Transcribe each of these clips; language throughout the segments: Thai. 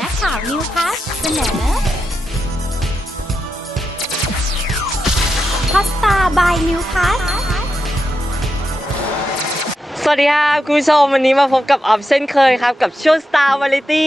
นักข่าวนิวพัสเสนอพาสต้าบายนิวพัสสวัสดีครับคุณผู้ชมวันนี้มาพบกับออฟเช่นเคยครับ กับช่วง Star Variety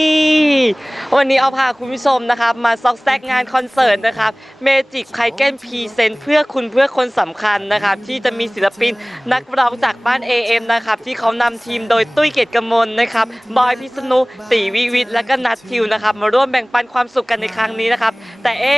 วันนี้เอาพาคุณผู้ชมนะครับ มาซอกแซกงานคอนเสิร์ตนะครับเมจิกไคเกนพรีเซนต์เพื่อคุณเพื่อคนสำคัญนะครับ ที่จะมีศิลปินนักร้องจากบ้าน AM นะครับ ที่เขานำทีมโดยตุ้ยเกตกมลนะครับ บอยพิษณุตีวิวิทและก็นัททิวนะครับ มาร่วมแบ่งปันความสุขกันในครั้งนี้นะครับ แต่เอ๊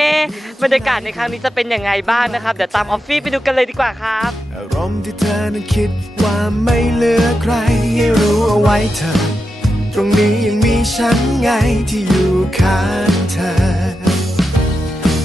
บรรยากาศในครั้งนี้จะเป็นยังไงบ้างนะครับ เดี๋ยวตามออฟฟี่ไปดูกันเลยดีกว่าครับอารมณ์ที่เธอนั้นคิดว่าไม่เหลือใครให้รู้เอาไว้เธอ ตรงนี้ยังมีฉันไงที่อยู่ข้างเธอ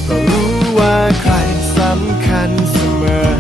ก็รู้ว่าใครสำคัญเสมอ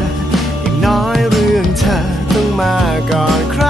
อย่างน้อยเรื่องเธอต้องมาก่อนใคร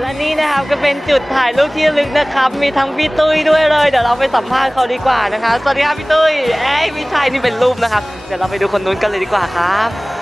และนี่นะครับก็เป็นจุดถ่ายรูปที่ระลึกนะครับ มีทั้งพี่ตุ้ยด้วยเลย เดี๋ยวเราไปสัมภาษณ์เขาดีกว่านะคะ สวัสดีครับพี่ตุ้ย เอ้ยพี่ชายนี่เป็นรูปนะครับ เดี๋ยวเราไปดูคนนู้นกันเลยดีกว่าครับ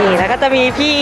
นี่แล้วก็จะมีพี่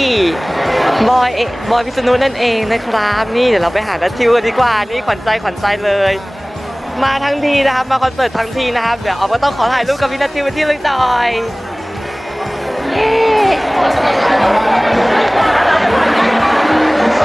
บอยเอบอยพิษณุนั่นเองนะครับ นี่เดี๋ยวเราไปหานัททิวกันดีกว่านี่ขวัญใจขวัญใจเลย มาทั้งทีนะครับ มาคอนเสิร์ตทั้งทีนะครับเดี๋ยวออฟก็ต้องขอถ่ายรูปกับพี่นัททิวเป็นที่ลึกหน่อย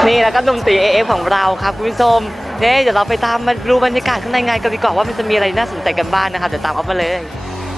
นี่แล้วก็หนุ่มตีเอฟของเราครับคุณผู้ชมเนี่ยเดี๋ยวเราไปตามมาดูบรรยากาศข้างในงานกันดีกว่าว่ามันจะมีอะไรน่าสนใจกันบ้างนะครับเดี๋ยวตามออฟมาเลย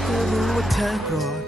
เธอรู้ว่าเธอโกรธ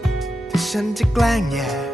ฉันจะแกล้งแย่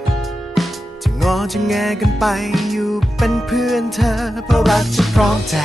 จะงอจะแงกันไปอยู่เป็นเพื่อนเธอ เพราะรักจะพร้อมใจ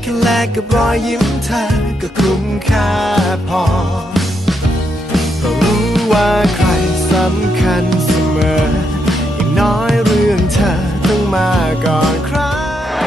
แค่แลกกับรอยยิ้มเธอก็คุ้มค่าพอเพราะรู้ว่าใครสำคัญเสมอ อย่างน้อยเรื่องเธอต้องมาก่อนใคร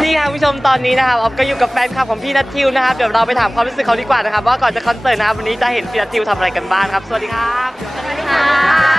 นี่ค่ะคุณผู้ชมตอนนี้นะครับออฟก็อยู่กับแฟนคลับของพี่นัททิวนะครับเดี๋ยวเราไปถามความรู้สึกเขาดีกว่านะครับว่าก่อนจะคอนเสิร์ตนะครับวันนี้จะเห็นพี่นัททิวทำอะไรกันบ้างครับ สวัสดีครับสวัสดีค่ะ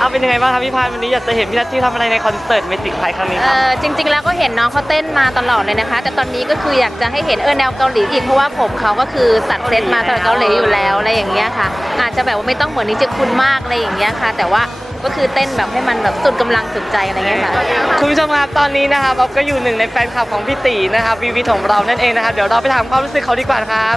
เอาเป็นยังไงบ้างครับพี่พานวันนี้อยากจะเห็นพี่นัททิวทำอะไรในคอนเสิร์ตเมจิกไพครั้งนี้คเอรับ อจริงๆแล้วก็เห็นน้องเขาเต้นมาตลอดเลยนะคะ แต่ตอนนี้ก็คืออยากจะให้เห็นเออแนวเกาหลีอีก เพราะว่าผมเขาก็คือตัดเซตมาตลอดเกาหลีอยู่แล้วอะไรอย่างเงี้ยค่ะ อาจจะแบบว่าไม่ต้องเหมือนนิจคุณมากอะไรอย่างเงี้ยค่ะ แต่ว่าก็คือเต้นแบบให้มันแบบสุดกำลังสุดใจอะไรเงี้ยค่ะ คุณผู้ชมครับตอนนี้นะครับออฟก็อยู่หนึ่งในแฟนคลับของพี่ตีนะครับวีวีของเรานั่นเองนะครับเดี๋ยวเราไปถามความรู้สึกเขาดีกว่าครับ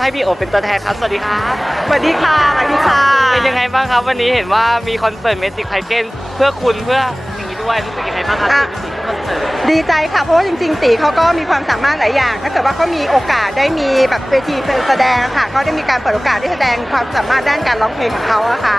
ให้พี่โอเป็นตัวแทนครับสวัสดีครับสวัสดีค่ะสวัสดีค่ะ เป็นยังไงบ้างครับ วันนี้เห็นว่ามีคอนเสิร์ตเมจิกไพเกนเพื่อคุณเพื่ออย่างนี้ด้วยรู้สึกยังไงบ้างครับอะ ที่มีคอนเสิร์ต ดีใจค่ะ เพราะว่าจริงๆ ตีเขาก็มีความสามารถหลายอย่าง ถ้าเกิดว่าเขามีโอกาสได้มีแบบเวทีแสดงอะค่ะเขาได้มีการเปิดโอกาสได้แสดงความสามารถด้านการร้องเพลงของเขาอะค่ะ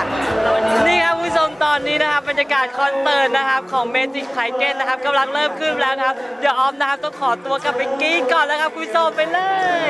นี่ครับคุณผู้ชมตอนนี้นะครับบรรยากาศคอนเสิร์ตนะครับของเมจิกไพเกนนะครับกำลังเริ่มขึ้นแล้วนะครับ เดี๋ยวออฟนะครับต้องขอตัวกลับไปกรีดก่อนแล้วครับคุณผู้ชมไปเลย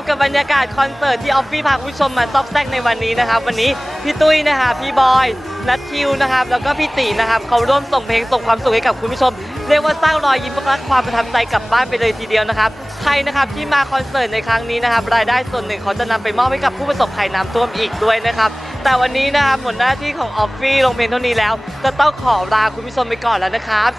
นะครับกับบรรยากาศคอนเสิร์ตที่ออฟฟี่พาคุณผู้ชมมาซอกแซกในวันนี้นะครับ วันนี้พี่ตุ้ยนะครับพี่บอยนัททิวนะครับแล้วก็พี่ตีนะครับเขาร่วมส่งเพลงส่งความสุขให้กับคุณผู้ชม เรียกว่าสร้างรอยยิ้มและความประทับใจกลับบ้านไปเลยทีเดียวนะครับใครนะครับที่มาคอนเสิร์ตในครั้งนี้นะครับรายได้ส่วนหนึ่งเขาจะนำไปมอบให้กับผู้ประสบภัยน้ำท่วมอีกด้วยนะครับแต่วันนี้นะครับหมดหน้าที่ของออฟฟี่ลงเพลงเท่านี้แล้ว จะต้องขอลาคุณผู้ชมไปก่อนแล้วนะครับ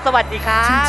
สวัสดีครับ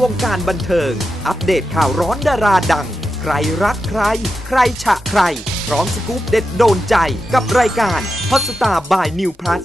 วงการบันเทิง อัปเดตข่าวร้อนดาราดัง ใครรักใคร ใครฉะใคร พร้อมสกู๊ปเด็ดโดนใจกับรายการฮอสตาบายนิวพลัส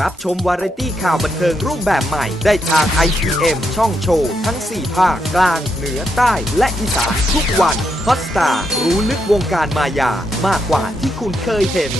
รับชมวาไรตี้ข่าวบันเทิงรูปแบบใหม่ ได้ทาง IPM ช่องโชว์ ทั้ง 4 ภาค กลาง เหนือใต้และอีสานทุกวันฮอสตาร์รู้ลึกวงการมายา มากกว่าที่คุณเคยเห็น